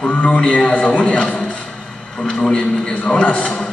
ሁሉን የያዘውን ያዙት፣ ሁሉን የሚገዛውን አስቡት።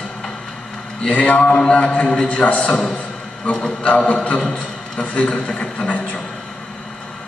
የሕያው አምላክን ልጅ አሰቡት፣ በቁጣ ጎተቱት፣ በፍቅር ተከተላቸው።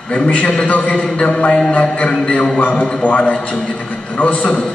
በሚሸልተው ፊት እንደማይናገር እንደ የዋህ በግ በኋላቸው እየተከተለ ወሰዱት።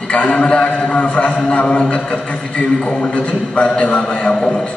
ሊቃነ መላእክት በመፍራትና በመንቀጥቀጥ ከፊቱ የሚቆሙለትን በአደባባይ ያቆሙት።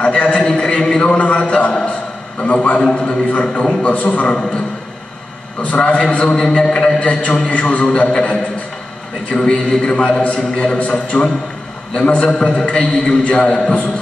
ኃጢአትን ይቅር የሚለውን ሀጥ አሉት። በመኳንንት በሚፈርደውም በእርሱ ፈረዱበት። በሱራፌል ዘውድ የሚያቀዳጃቸውን የሾህ ዘውድ አቀዳጁት። በኪሩቤል የግርማ ልብስ የሚያለብሳቸውን ለመዘበት ቀይ ግምጃ ለበሱት።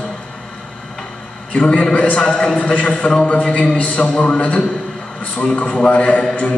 ኪሩቤል በእሳት ክንፍ ተሸፍነው በፊቱ የሚሰወሩለትን እርሱን ክፉ ባሪያ እጁን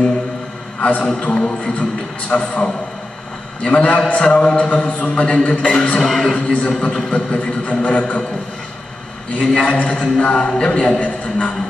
አጽንቶ ፊቱን ጸፋው። የመላእክት ሰራዊት በፍጹም መደንገጥ ላይ የሚሰሩበት እየዘበቱበት በፊቱ ተንበረከኩ። ይህን ያህል ትሕትና እንደምን ያለ ትሕትና ነው!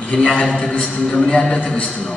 ይህን ያህል ትዕግስት እንደምን ያለ ትዕግስት ነው!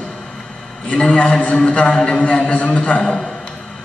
ይህንን ያህል ዝምታ እንደምን ያለ ዝምታ ነው!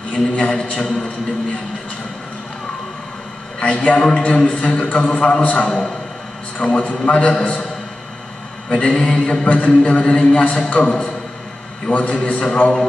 ይህንን ያህል ቸርነት እንደምን ያለ ቸርነት ነው! ወልድን ፍቅር ከዙፋኑ ሳበው፣ እስከ ሞትም አደረሰው። በደል የሌለበትን እንደ በደለኛ ሰቀሉት። ሕይወትን የሠራውን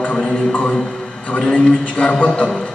ከበደለኞች ጋር ቆጠሩት።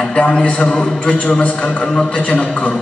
አዳምን የሠሩ እጆች በመስቀል ቀኖት ተቸነከሩ።!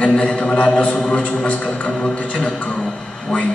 በገነት የተመላለሱ እግሮች በመስቀል ቀኖት ተቸነከሩ። ወዮ!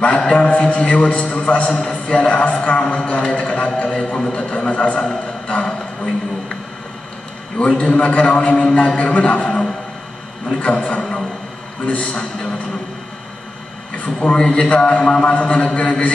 በአዳም ፊት የሕይወት እስትንፋስን እፍ ያለ አፍ ከሐሞት ጋር የተቀላቀለ የኮመጠጠ መጻጻን ጠጣ። ወዮ! የወልድን መከራውን የሚናገር ምን አፍ ነው? ምን ከንፈር ነው? ምንስ አንደበት ነው? የፍቁሩ የጌታ ሕማማት በተነገረ ጊዜ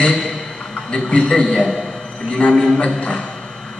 ልብ ይለያል፣ ሕሊናም ይመታል፣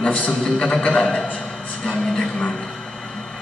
ነፍስም ትንቀጠቀጣለች፣ ሥጋም ይደክማል።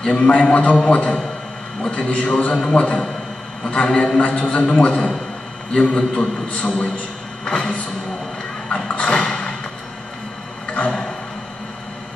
የማይሞተው ሞተ፣ ሞትን ይሽረው ዘንድ ሞተ፣ ሙታን ያድናቸው ዘንድ ሞተ። የምትወዱት ሰዎች ፈጽሞ አልቅሱ። ቃል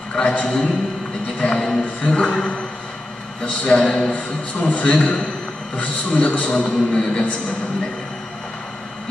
ፍቅራችንን ለጌታ ያለን ፍቅር ለእሱ ያለን ፍጹም ፍቅር በፍጹም ለቅሶ እንድንገልጽበት ነገር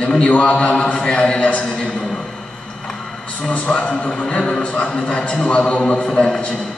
ለምን የዋጋ መክፈያ ሌላ ስለሌለው ነው። እሱ መስዋዕት እንደሆነ በመስዋዕትነታችን ዋጋውን መክፈል አንችልም።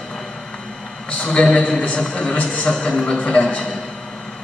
እሱ ገነት እንደሰጠን ርስት ሰጠን አንችልም።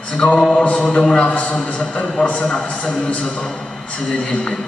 ስጋውን ቆርሶ ደሙን አፍሶ እንደሰጠን ቆርሰን አፍሰን የምንሰጠው ስለሌለን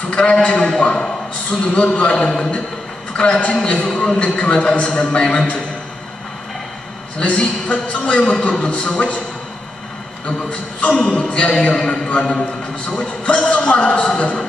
ፍቅራችን እንኳ እሱን እንወደዋለን ምንድን ፍቅራችን የፍቅሩን ልክ መጠን ስለማይመጥን ስለዚህ ፈጽሞ የምትወዱት ሰዎች ፍጹም እግዚአብሔር እንወደዋለን የምትሉ ሰዎች ፈጽሞ አልቅሱለት ነው።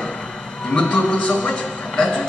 የምትወዱት ሰዎች ካላችሁ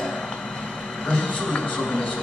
በፍጹም ልቅሶ ግለጹ።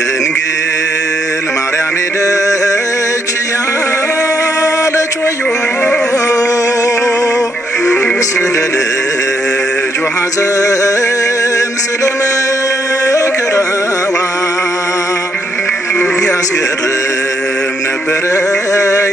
ድንግል ማርያም ሄደች ያለች ወዮ ስለ ልጇ ሐዘን ስለ መከራዋ ያስገርም ነበረ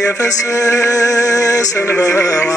የፈሰሰ እንባዋ።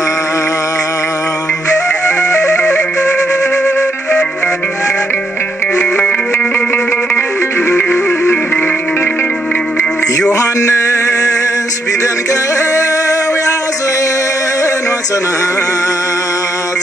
ጽናት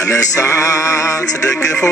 አነሳት ደግፎ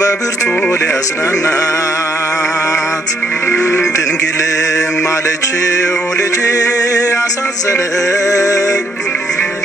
በብርቱ ሊያጽናናት። ድንግልም አለችው ልጄ አሳዘነኝ።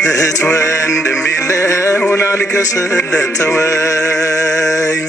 እህት ወንድም የለው ላልቅስለት ተወኝ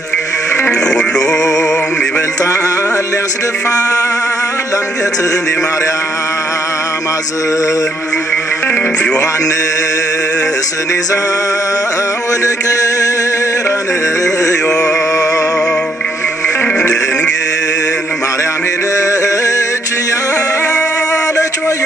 ከሁሉም ይበልጣል ያስደፋል አንገትን የማርያም ሐዘን ዮሐንስን ይዛ ወደ ቀራንዮ ድንግል ማርያም ሄደች ያለች ወዮ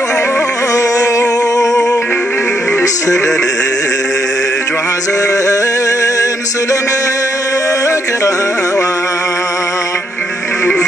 ስለ ልጇ ሐዘን ስለ መከራዋ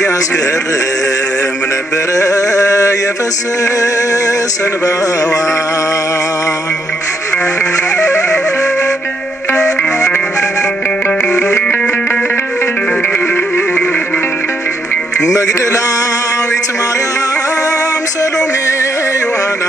ያስገርም ነበረ የፈሰሰ እንባዋ። መግደላዊት ማርያም፣ ሰሎሜ፣ ዮሐና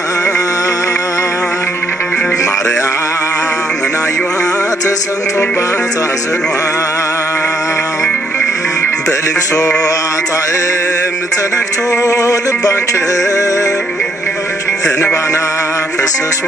ማርያምን አዩአት ተሰምቶባት አዘኗ በልቅሶ ጣዕም ተነክቶ ልባቸው እንባና ፈሰሱ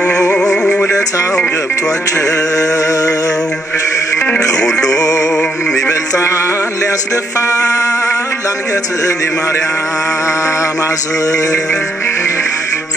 ውለታው ገብቷቸው። ከሁሉም ይበልጣል ያስደፋል አንገትን የማርያም ሐዘን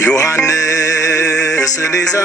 ዮሐንስን ይዛ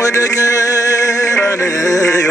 ወደ ቀራንዮ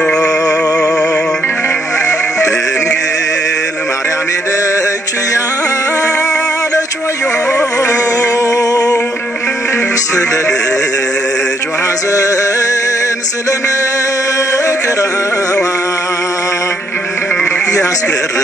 ያስገርም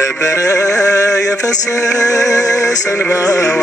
ነበረ የፈሰሰ እንባዋ።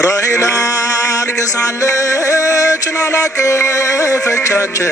ራሔል አልቅሳለች ላላቀፈቻቸው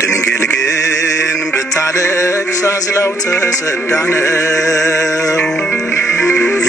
ድንግል ግን ብታለቅስ አዝላው ተሰዳ ነው።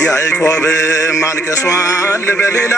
ያዕቆብም አልቅሷል በሌላ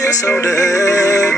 የሰው ደም፣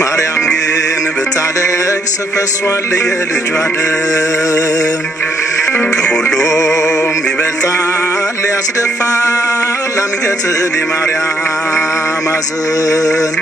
ማርያም ግን ብታለቅስ ፈሷል የልጇ ደም። ከሁሉም ይበልጣል ያስደፋል አንገትን የማርያም ሐዘን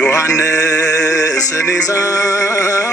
ዮሐንስን ይዛ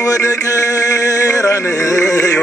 ወደ ቀራንዮ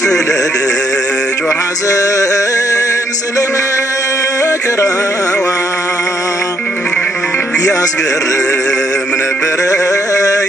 ስለ ልጇ ሐዘን ስለ መከራዋ ያስገርም ነበረ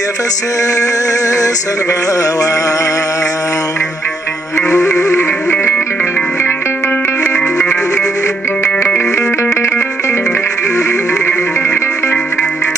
የፈሰሰ እንባዋ።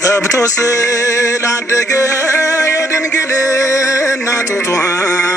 ጠብቶ ስላደገ የድንግልና ጡቷን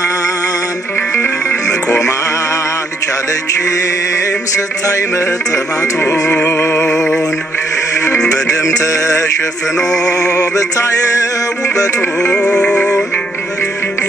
አልቻለችም ስታይ መጠማቱን በደም ተሸፍኖ ብታየው ውበቱን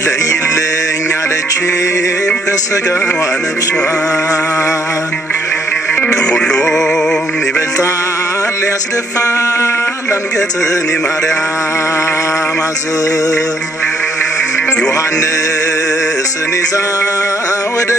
ለይልኝ አለችው ከሥጋዋ ነብሷን ከሁሉም ይበልጣል ያስደፋል አንገትን የማርያም ሐዘን ዮሐንስን ይዛ ወደ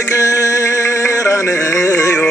ቀራንዮ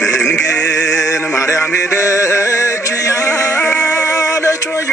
ድንግል ማርያም ሄደች እያለች ወዮ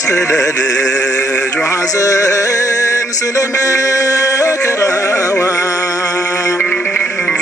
ስለ ልጇ ሐዘን ስለ መከራዋ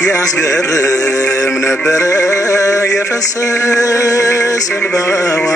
ያስገርም ነበረ የፈሰሰ እንባዋ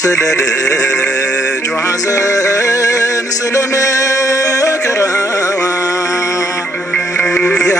ስለ ልጇ ሐዘን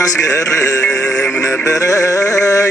ያስገርም ነበረ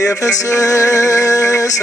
የፈሰሰ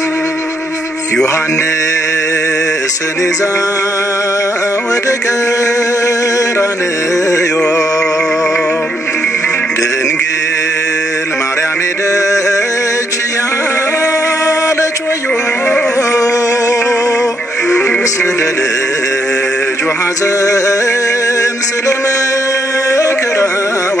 ስለ ልጇ ሐዘን ስለ መከራዋ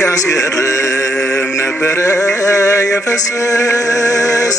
ያስገርም ነበረ የፈሰሰ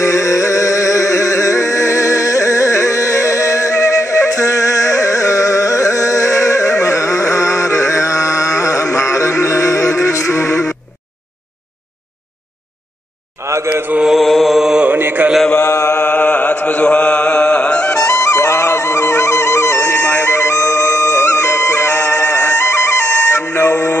know.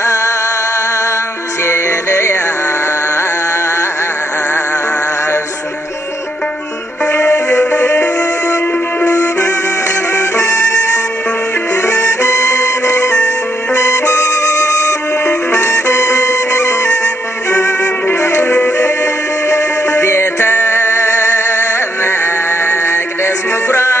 Sufra